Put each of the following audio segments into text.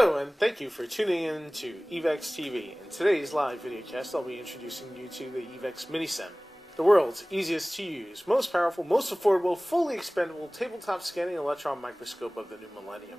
Hello, and thank you for tuning in to EVEX TV. In today's live videocast, I'll be introducing you to the EVEX Minisem, the world's easiest to use, most powerful, most affordable, fully expendable tabletop scanning electron microscope of the new millennium.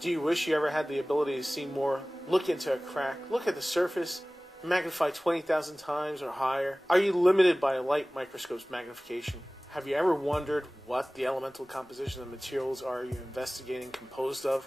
Do you wish you ever had the ability to see more, look into a crack, look at the surface, magnify 20,000 times or higher? Are you limited by a light microscope's magnification? Have you ever wondered what the elemental composition of materials are you investigating composed of?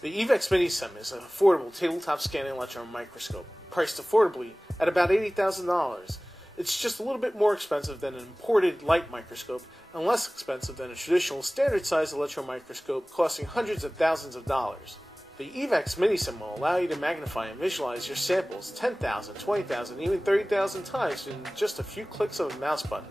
The EVEX Minisem is an affordable tabletop scanning electron microscope, priced affordably at about $80,000. It's just a little bit more expensive than an imported light microscope and less expensive than a traditional standard sized electron microscope costing hundreds of thousands of dollars. The EVEX Minisem will allow you to magnify and visualize your samples 10,000, 20,000, even 30,000 times in just a few clicks of a mouse button.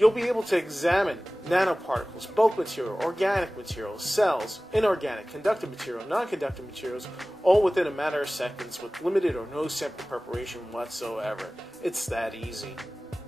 You'll be able to examine nanoparticles, bulk material, organic materials, cells, inorganic, conductive material, non-conductive materials, all within a matter of seconds with limited or no sample preparation whatsoever. It's that easy.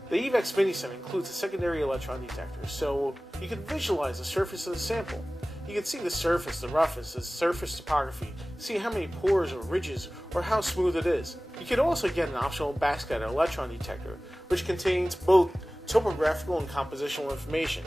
The EVEX Minisem includes a secondary electron detector, so you can visualize the surface of the sample. You can see the surface, the roughness, the surface topography, see how many pores or ridges, or how smooth it is. You can also get an optional backscatter electron detector, which contains both topographical and compositional information.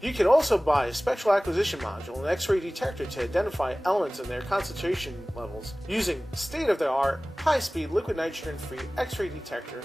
You can also buy a spectral acquisition module and X-ray detector to identify elements and their concentration levels using state-of-the-art, high-speed, liquid nitrogen-free X-ray detector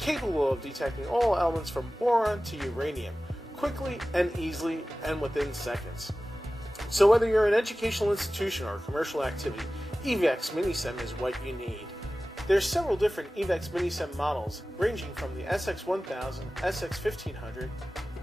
capable of detecting all elements from boron to uranium quickly and easily and within seconds. So whether you're an educational institution or a commercial activity, EVEX Minisem is what you need. There's several different EVEX Minisem models, ranging from the SX1000, SX1500,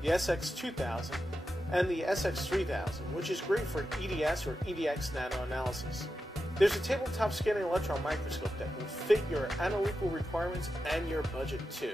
the SX2000, and the SX3000, which is great for EDS or EDX nano analysis. There's a tabletop scanning electron microscope that will fit your analytical requirements and your budget too.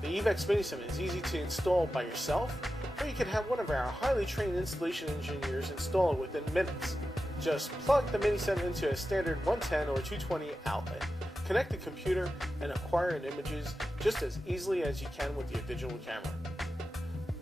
The EVEX Minisem is easy to install by yourself, or you can have one of our highly trained installation engineers install it within minutes. Just plug the Minisem into a standard 110 or 220 outlet Connect the computer and acquire images just as easily as you can with your digital camera.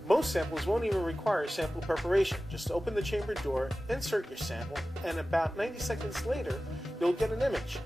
Most samples won't even require sample preparation. Just open the chamber door, insert your sample, and about 90 seconds later, you'll get an image.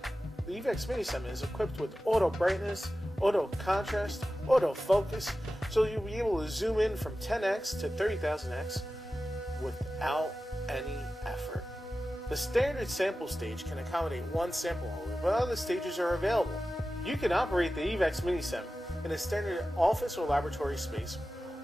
The EVEX Minisem is equipped with auto brightness, auto contrast, auto focus, so you'll be able to zoom in from 10x to 30,000x without any effort. The standard sample stage can accommodate one sample holder, but other stages are available. You can operate the EVEX Minisem in a standard office or laboratory space,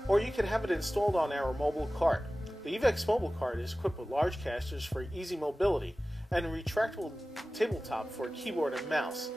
or you can have it installed on our mobile cart. The EVEX mobile cart is equipped with large casters for easy mobility and a retractable tabletop for a keyboard and mouse,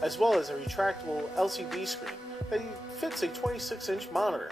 as well as a retractable LCD screen that fits a 26 inch monitor.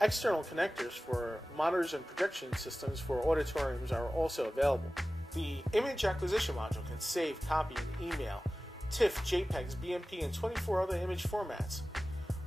External connectors for monitors and projection systems for auditoriums are also available. The image acquisition module can save, copy, and email TIFF, JPEGs, BMP, and 24 other image formats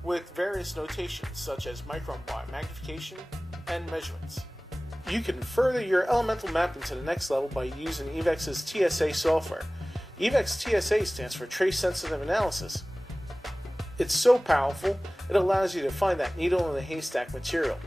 with various notations such as micron bar, magnification, and measurements. You can further your elemental mapping to the next level by using EVEX's TSA software. EVEX TSA stands for Trace Sensitive Analysis. It's so powerful, it allows you to find that needle in the haystack material.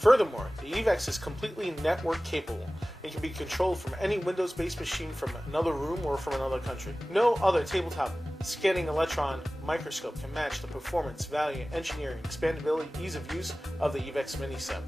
Furthermore, the EVEX is completely network capable and can be controlled from any Windows based machine from another room or from another country. No other tabletop scanning electron microscope can match the performance, value, engineering, expandability, ease of use of the EVEX Minisem.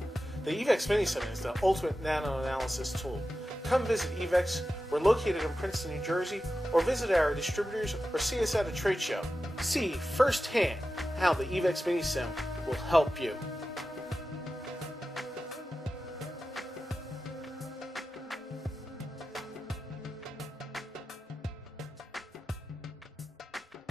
The EVEX Minisem is the ultimate nano analysis tool. Come visit EVEX. We're located in Princeton, New Jersey, or visit our distributors or see us at a trade show. See firsthand how the EVEX Minisem will help you.